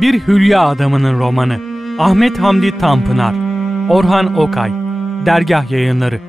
Bir Hülya Adamının Romanı Ahmet Hamdi Tanpınar Orhan Okay Dergah Yayınları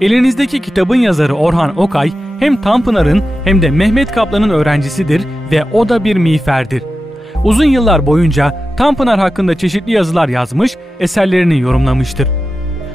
Elinizdeki kitabın yazarı Orhan Okay hem Tanpınar'ın hem de Mehmet Kaplan'ın öğrencisidir ve o da bir miğferdir. Uzun yıllar boyunca Tanpınar hakkında çeşitli yazılar yazmış, eserlerini yorumlamıştır.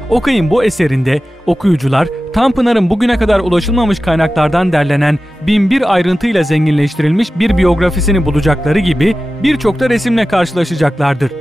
Okay'ın bu eserinde okuyucular Tanpınar'ın bugüne kadar ulaşılmamış kaynaklardan derlenen binbir ayrıntıyla zenginleştirilmiş bir biyografisini bulacakları gibi birçok da resimle karşılaşacaklardır.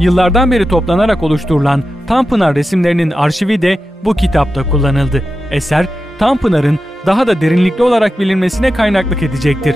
Yıllardan beri toplanarak oluşturulan Tanpınar resimlerinin arşivi de bu kitapta kullanıldı. Eser, Tanpınar'ın daha da derinlikli olarak bilinmesine kaynaklık edecektir.